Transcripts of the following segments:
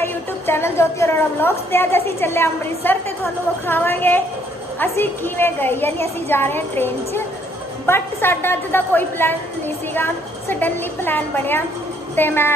my YouTube channel Jyoti Arora vlogs ਤੇ ਅੱਜ ਅਸੀਂ ਚੱਲੇ ਅੰਮ੍ਰਿਤਸਰ ਤੇ ਤੁਹਾਨੂੰ ਵਿਖਾਵਾਂਗੇ ਅਸੀਂ ਕਿਵੇਂ ਗਏ ਯਾਨੀ ਅਸੀਂ ਜਾ ਰਹੇ ਹਾਂ ਟ੍ਰੇਨ 'ਚ ਬਟ ਸਾਡਾ ਅੱਜ ਦਾ ਕੋਈ ਪਲਾਨ ਨਹੀਂ ਸੀਗਾ ਸਡਨਲੀ ਪਲਾਨ ਬਣਿਆ ਤੇ ਮੈਂ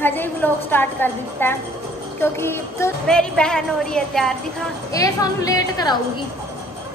ਹਜੇ ਹੀ ਵਲੌਗ ਸਟਾਰਟ ਕਰ ਦਿੱਤਾ ਹੈ ਕਿਉਂਕਿ तो मेरी बहन हो रही है तैयार दिखा ਇਹ ਸਾਨੂੰ ਲੇਟ ਕਰਾਊਗੀ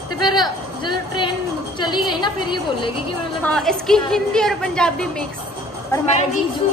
ਤੇ ਫਿਰ ਜਦੋਂ ਟ੍ਰੇਨ ਚਲੀ ਗਈ ਨਾ ਫਿਰ ਇਹ ਬੋਲੇਗੀ ਕਿ ਮਤਲਬ हाँ इसकी हिंदी और पंजाबी मिक्स और हमारे जीजू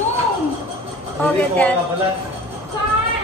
हो गए तैयार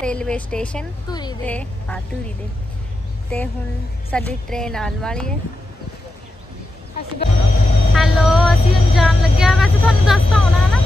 ਰੇਲਵੇ ਸਟੇਸ਼ਨ ਧੂਰੀ ਦੇ। ਆ ਧੂਰੀ ਦੇ। ਤੇ ਹੁਣ ਸਾਡੀ ਟ੍ਰੇਨ ਆਉਣ ਵਾਲੀ ਹੈ। ਹੈਲੋ ਅਸੀਂ ਹੁਣ ਜਾਣ ਲੱਗਿਆ। ਵੈਸੇ ਤੁਹਾਨੂੰ ਦੱਸਤਾ ਹੋਣਾ ਨਾ?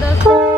ਦੱਸੋ।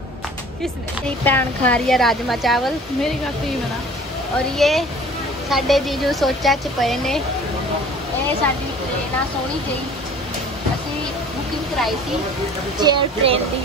किसने मेरी भैन खा रही है राजमा चावल मेरी खाती ही मेरा ਔਰ ਇਹ ਸਾਡੇ ਜੀਜੂ ਸੋਚਾਂ ਚ ਪਏ ਨੇ ਇਹ ਸਾਡੀ ਟ੍ਰੇਨ ਆ ਸੋਹਣੀ ਜਿਹੀ ਅਸੀਂ ਬੁਕਿੰਗ ਕਰਾਈ ਸੀ ਚੇਅਰ ਟ੍ਰੇਨ ਦੀ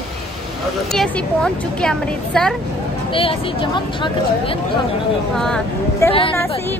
ਕਿ ਅਸੀਂ ਪਹੁੰਚ ਚੁੱਕੇ ਹਾਂ ਅੰਮ੍ਰਿਤਸਰ ਤੇ ਅਸੀਂ ਜਮਾਂ ਥੱਕ ਚੁੱਕੇ ਹਾਂ ਥੱਕ ਹਾਂ ਤੇ ਹੁਣ ਭੈਣ ਅਸੀਂ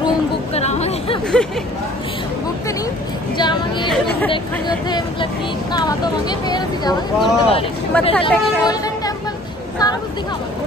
ਰੂਮ ਬੁੱਕ ਕਰਾਵਾਂਗੇ ਬੁੱਕ ਨਹੀਂ ਜਾਵਾਂਗੇ room ਦੇਖਾਂਗੇ ਉੱਥੇ ਮਤਲਬ ਕਿ ਨਹਾਵਾ ਧੋਵਾਂਗੇ ਫਿਰ ਅਸੀਂ ਜਾਵਾਂਗੇ ਗੁਰਦੁਆਰੇ ਮੱਥਾ ਟੇਕਣਾ। ਗੋਲਡਨ ਟੈਂਪਲ ਸਾਰਾ ਕੁਝ ਦਿਖਾਵਾਂਗੇ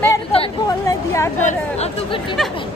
ਮੇਰੇ ਕੋਲ ਬੋਲਣੇ ਦਿਆ ਕਰ ਅਬ ਤੂੰ ਕੁਝ ਨਹੀਂ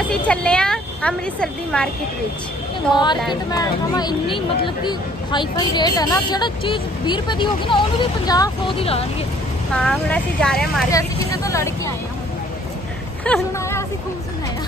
ਅਸੀਂ ਚੱਲੇ ਆ ਅੰਮ੍ਰਿਤਸਰ ਦੀ ਮਾਰਕੀਟ ਵਿੱਚ ਮਾਰਕੀਟ ਮੈਂ ਕਹਾਂ ਇੰਨੀ ਮਤਲਬ ਕਿ ਹਾਈ ਫਾਈ ਰੇਟ ਹੈ ਨਾ ਜਿਹੜਾ ਚੀਜ਼ 20 ਰੁਪਏ ਦੀ ਹੋਗੀ ਨਾ ਉਹਨੂੰ ਵੀ 50 100 ਦੀ ਲਾਣਗੇ ਹਾਂ ਹੁਣ ਅਸੀਂ ਜਾ ਰਹੇ ਹਾਂ ਮਾਰਕੀਟ ਜੈਸੇ ਕਿਤੇ ਤੋਂ ਲੜ ਕੇ ਆਏ ਹਾਂ ਸੁਣਾਇਆ ਅਸੀਂ ਖੂਬ ਸੁਣਾਇਆ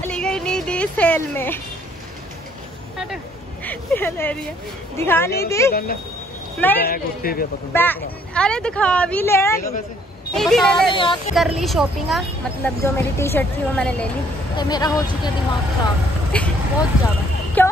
चली गई निधि सेल में क्या ले रही है दिखा निधि अरे दिखा भी ले। कर ली शॉपिंग हाँ। मतलब जो मेरी टी शर्ट थी वो मैंने ले ली। तो मेरा हो चुका है दिमाग खराब। बहुत ज़्यादा। क्यों?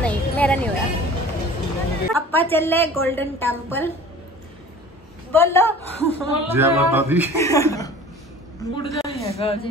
नहीं मेरा नहीं हुआ अपा चल रहे गोल्डन टेंपल बोलो। जय माता दी। मुड़ जा नहीं है गाजी।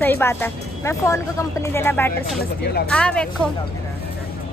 ਸਹੀ ਬਾਤ ਹੈ ਮੈਂ ਫੋਨ ਕੋ ਕੰਪਨੀ ਦੇਣਾ ਬੈਟਰ ਸਮਝਦੀ ਆ ਵੇਖੋ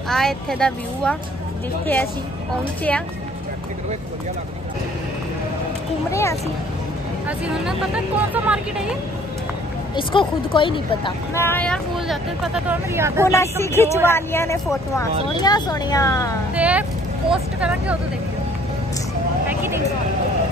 ਆ ਇੱਥੇ ਦਾ ਵਿਊ ਆ ਜਿੱਥੇ ਅਸੀਂ ਪਹੁੰਚੇ ਆ ਘੁੰਮ ਰਹੇ ਆ ਅਸੀਂ ਅਸੀਂ ਹੁਣ ਪਤਾ ਕੌਣ ਸਾ ਮਾਰਕੀਟ ਹੈ ਇਹ इसको खुद को ही नहीं पता। मैं यार भूल जाती हूँ पता तो मेरी याद है असी खिंचवानिया ने फ़ोटो सोनिया सोनिया। ते पोस्ट करेंगे उदो देखियो। है कि नहीं?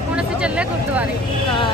हुन असि चले गुरुद्वारे।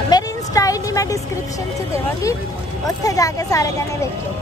मेरी इंस्टा आईडी मैं डिस्क्रिप्शन च देवांगी। ਉੱਥੇ ਜਾ ਕੇ ਸਾਰੇ ਜਣੇ ਵੇਖਿਓ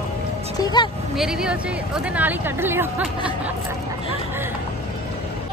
ਠੀਕ ਹੈ ਮੇਰੀ ਵੀ ਉਸੇ ਉਹਦੇ ਨਾਲ ਹੀ ਕੱਢ ਲਿਓ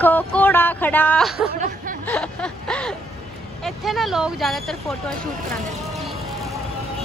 ਕੋ ਘੋੜਾ ਖੜਾ ਇੱਥੇ ਨਾ ਲੋਕ ਜ਼ਿਆਦਾਤਰ ਫੋਟੋਆਂ ਸ਼ੂਟ ਕਰਾਉਂਦੇ ਨੇ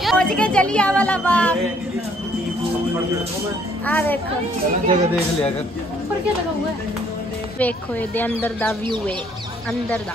ਪਹੁੰਚ ਕੇ ਜਲਿਆ ਵਾਲਾ ਬਾਗ ਆ ਵੇਖੋ ਜਗ੍ਹਾ ਦੇਖ ਲਿਆ ਕਰ ਉੱਪਰ ਕੀ ਲਗਾ ਹੁਆ ਹੈ ਵੇਖੋ ਇਹਦੇ ਅੰਦਰ ਦਾ ਵਿਊ ਹੈ ਅੰਦਰ ਦਾ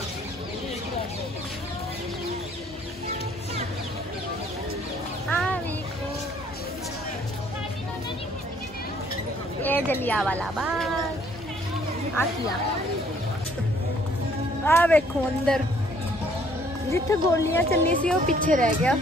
है जलिया वाला बाग आखिया ਆ ਵੇਖੋ ਅੰਦਰ ਜਿੱਥੇ ਗੋਲੀਆਂ ਚੱਲੀ ਸੀ ਉਹ ਪਿੱਛੇ ਰਹਿ ਗਿਆ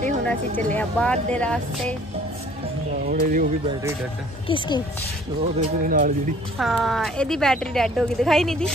ਤੇ ਹੁਣ ਅਸੀਂ ਚੱਲੇ ਆ ਬਾਹਰ ਦੇ ਰਾਸਤੇ ਹੁਣ ਇਹਦੀ ਹੋ ਗਈ ਬੈਟਰੀ ਡੈਡ ਕਿਸ ਕੀ ਉਹ ਦੇ ਨਾਲ ਜਿਹੜੀ ਹਾਂ ਇਹਦੀ ਬੈਟਰੀ ਡੈਡ ਹੋ ਗਈ ਦਿਖਾਈ ਨਹੀਂ ਦੀ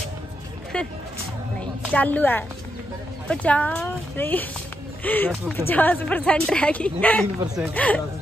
ਨਹੀਂ ਚਾਲੂ ਆ 50 ਨਹੀਂ 50% ਰਹਿ ਗਈ 3%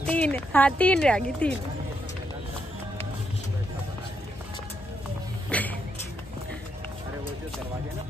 3 ਹਾਂ 3 ਰਹਿ ਗਈ 3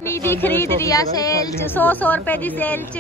ਮੀ ਖਰੀਦ ਰਿਆ ਸੇਲ ਚ 100 100 ਰੁਪਏ ਦੀ ਸੇਲ ਚ।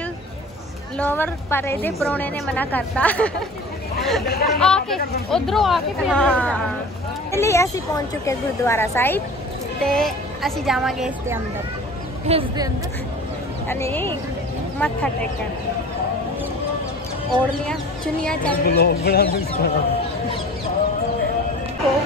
ਲੋਵਰ ਪਰ ਇਹਦੇ ਪਰੋਣੇ ਨੇ ਮਨਾ ਕਰਤਾ। ਆ ਕੇ ਉਧਰੋਂ ਆ ਕੇ ਫਿਰ ਲਈ ਅਸੀਂ ਪਹੁੰਚ ਚੁੱਕੇ ਗੁਰਦੁਆਰਾ ਸਾਹਿਬ ਤੇ ਅਸੀਂ ਜਾਵਾਂਗੇ ਇਸ ਦੇ ਅੰਦਰ। ਇਸ ਦੇ ਅੰਦਰ? ਅਨੇ ਮੱਥਾ ਟੇਕਣ। ਔਰ ਲਿਆ ਚੁੰਨੀਆਂ ਚੱਕ ਬਲੌਗ ਬਣਾ ਦਿੱਤਾ ਉਹ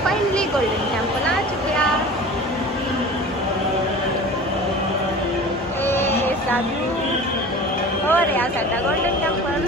प्यासा था गोल्डन टेंपल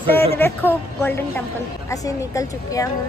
ਤੇ ਦੇਖੋ 골ਡਨ ਟੈਂਪਲ ਅਸੀਂ ਨਿਕਲ ਚੁੱਕੇ ਹਾਂ ਹੁਣ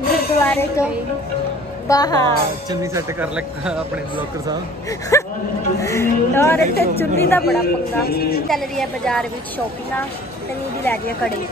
ਗੁਰਦੁਆਰੇ ਤੋਂ ਬਾਹਰ ਚੁੰਨੀ ਸੈੱਟ ਕਰ ਲੈ ਆਪਣੇ ਬਲੌਕਰ ਸਾਹਿਬ ਔਰ ਇੱਥੇ ਚੁੰਨੀ ਦਾ ਬੜਾ ਪੰਗਾ ਚੱਲ ਰਹੀ ਹੈ ਬਾਜ਼ਾਰ ਵਿੱਚ ਸ਼ੋਪਿੰਗ ਆ ਤੇ ਨੀਦੀ ਲੈ ਗਈ ਕੜੇ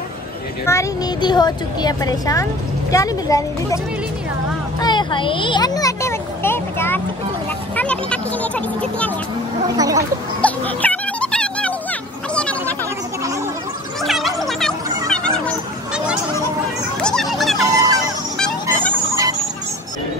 हमारी नीदी हो चुकी है परेशान। क्या नहीं मिल रहा नीदी कुछ मिल ही नहीं रहा। अरे हाय। अन्नू अड्डे बड़े बाज़ार से कुछ मिला। हमने अपनी काकी के लिए छोटी सी जुतियाँ लिया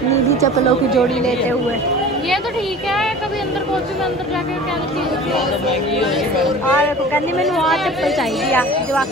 नीदी चप्पलों की जोड़ी लेते हुए। ये तो ठीक है कभी अंदर पहुँची मैं अंदर जाके क्या चीज़ कहनी मैं आ चप्पल चाहिए जवाक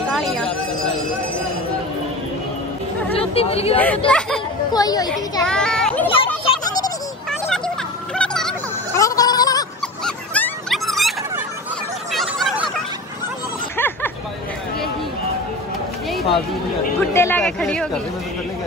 गुड्डे लाके खड़ी होगी।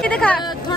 ये देखा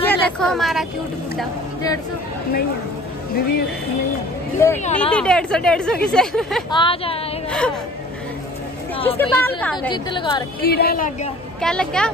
ये देखो हमारा क्यूट गुड्डा। डेढ़ सौ। नहीं है। दीदी नहीं है दीदी डेढ़ सौ डेढ़ सौ की सेल में आ जाएगा हाँ, इसके भाई, बाल तो कहाँ गए? जिद लगा रखी कीड़ा लग गया क्या लग गया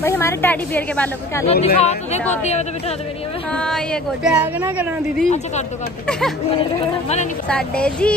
भाई हमारे टैडी बियर के बालों को क्या तो लग दिखा तो दे गोदी में तो बिठा दे मेरी में हाँ ये गोदी बैग ना करना दीदी अच्छा कर दो कर दो मैंने नहीं पता मैंने नहीं ਸਾਡੇ ਜੀ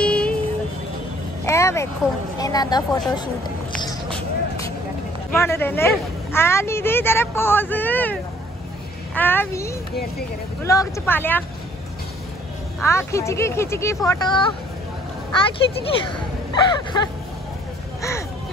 ਇਹ ਵੇਖੋ ਇਹਨਾਂ ਦਾ ਫੋਟੋ ਸ਼ੂਟ ਬਣ ਰਹੇ ਨੇ ਆ ਨਹੀਂ ਦੀ ਤੇਰੇ ਪੋਜ਼ ਆ ਵੀ ਵਲੌਗ ਚ ਪਾ ਲਿਆ ਆ ਖਿੱਚ ਗਈ ਖਿੱਚ ਗਈ ਫੋਟੋ ਆ ਖਿੱਚ ਗਈ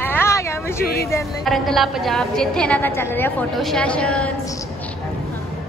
ਆ ਆ ਗਿਆ ਮਸ਼ਹੂਰੀ ਦੇਣ ਲਈ ਰੰਗਲਾ ਪੰਜਾਬ ਜਿੱਥੇ ਇਹਨਾਂ ਦਾ ਚੱਲ ਰਿਹਾ ਫੋਟੋ ਸੈਸ਼ਨ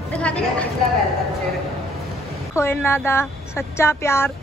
ਦਿਖਾ ਦੇ ਦੇਖੋ ਇਹਨਾਂ ਦਾ ਸੱਚਾ ਪਿਆਰ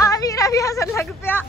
ਆ ਵੀਰਾ ਵੀ ਹੱਸਣ ਲੱਗ ਪਿਆ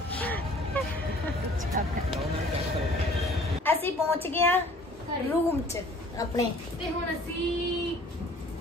ਅਸੀਂ ਪਹੁੰਚ ਗਏ ਆ ਰੂਮ ਚ ਆਪਣੇ। ਤੇ ਹੁਣ ਅਸੀਂ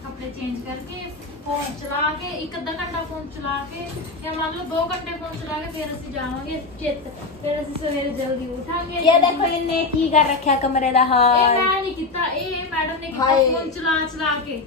ਕੱਪੜੇ ਚੇਂਜ ਕਰਕੇ ਫੋਨ ਚਲਾ ਕੇ ਇੱਕ ਅੱਧਾ ਘੰਟਾ ਫੋਨ ਚਲਾ ਕੇ ਜਾਂ ਮੰਨ ਲਓ 2 ਘੰਟੇ ਫੋਨ ਚਲਾ ਕੇ ਫਿਰ ਅਸੀਂ ਜਾਵਾਂਗੇ ਚਿੱਤ। ਫਿਰ ਅਸੀਂ ਸਵੇਰੇ ਜਲਦੀ ਉਠਾਂਗੇ ਇਹ ਦੇਖੋ ਇਹਨੇ ਕੀ ਕਰ ਰੱਖਿਆ ਕਮਰੇ ਦਾ ਇਹ ਹਾਲ ਮੈਂ ਨਹੀਂ ਕੀਤਾ ਇਹ ਮੈਡਮ ਨੇ ਕੀਤਾ। ਫੋਨ ਚਲਾ ਚਲਾ ਕੇ।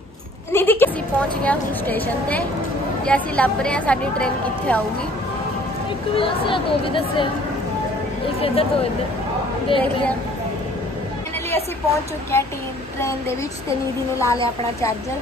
ਨੀਦੀ ਕਿ ਅਸੀਂ ਪਹੁੰਚ ਗਏ ਹੁਣ ਸਟੇਸ਼ਨ ਤੇ ਤੇ ਅਸੀਂ ਲੱਭ ਰਹੇ ਆ ਸਾਡੀ ਟ੍ਰੇਨ ਕਿੱਥੇ ਆਊਗੀ? ਇੱਕ ਵੀ ਦੱਸਿਆ ਦੋ ਵੀ ਦੱਸਿਆ। ਇੱਕ ਇੱਧਰ ਦੋ ਇੱਧਰ। ਦੇਖਦੇ ਆ ਫਾਈਨਲੀ ਅਸੀਂ ਪਹੁੰਚ ਚੁੱਕੇ ਹਾਂ ਟ੍ਰੇਨ ਟ੍ਰੇਨ ਦੇ ਵਿੱਚ ਤੇ ਨੀਦੀ ਨੇ ਲਾ ਲਿਆ ਆਪਣਾ ਚਾਰਜਰ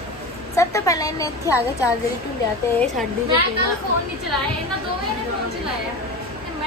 ਸਭ ਤੋਂ ਪਹਿਲਾਂ ਇਹਨੇ ਇੱਥੇ ਆ ਕੇ ਚਾਰਜਰ ਹੀ ਢੁੱਲਿਆ ਤੇ ਸਾਡੀ ਮੈਂ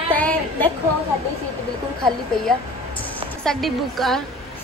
ਕੱਲ ਦੇਖੋ ਸਾਡੀ ਖਾਲੀ ਪਈ ਆ। ਸਾਡੀ ਬੁੱਕ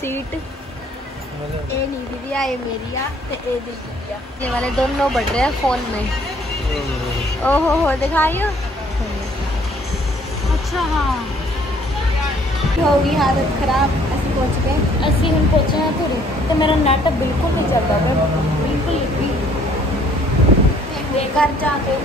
ਸੀਟ ਇਹ ਨੀਦੀ ਦੀ ਆ ਮੇਰੀ ਆ ਤੇ ਇਹ ਵਾਲੇ ਦੋਨੋਂ ਬੜ ਆ ਫੋਨ ਮੇ। ਓਹੋ ਹੋ ਦਿਖਾਇਓ। ਅੱਛਾ ਹੋ ਗਈ ਹਾਲਤ ਖਰਾਬ। ਪਹੁੰਚ ਗਏ ਅਸੀਂ ਹੁਣ ਪਹੁੰਚੇ ਹਾਂ ਘਰੇ ਤੇ ਮੇਰਾ ਨੈਟ ਬਿਲਕੁਲ ਨਹੀਂ ਚੱਲਦਾ ਪਿਆ। ਬਿਲਕੁਲ ਵੀ। ਤੇ ਘਰ ਜਾ ਕੇ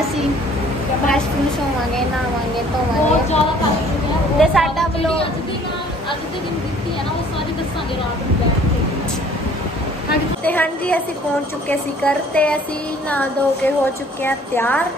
ਅਸੀਂ ਫਰੈਸ਼ ਫਰੂਸ਼ ਹੋਵਾਂਗੇ ਨਹਾਵਾਂਗੇ ਬਹੁਤ ਧੋਵਾਂਗੇ ਜ਼ਿਆਦਾ ਹਾਂ ਤੇ ਸਾਡਾ ਜਿਹੜੀ vlog- ਅੱਜ ਦੀ ਨਾ ਅੱਜ ਦੇ ਦਿਨ ਬੀਤੀ ਹੈ ਨਾ ਉਹ ਸਾਰੀ ਦੱਸਾਂਗੇ ਰਾਤ ਨੂੰ ਬੈਠ ਕੇ। ਤੇ ਹਾਂਜੀ ਅਸੀਂ ਪਹੁੰਚ ਚੁੱਕੇ ਸੀ ਘਰ ਤੇ ਅਸੀਂ ਨਹਾ ਧੋ ਕੇ ਹੋ ਚੁੱਕੇ ਹਾਂ ਤਿਆਰ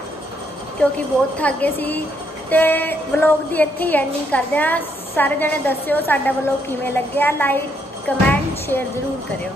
ਕਿਉਂਕਿ ਬਹੁਤ ਥੱਕ ਗਏ ਸੀ। ਤੇ ਵਲੌਗ ਦੀ ਇੱਥੇ ਹੀ ਐਂਡਿੰਗ ਕਰਦੇ ਹਾਂ। ਸਾਰੇ ਜਣੇ ਦੱਸਿਓ ਸਾਡਾ ਵਲੌਗ ਕਿਵੇਂ ਲੱਗਿਆ। ਲਾਈਕ ਕਮੈਂਟ ਸ਼ੇਅਰ ਜ਼ਰੂਰ ਕਰਿਓ।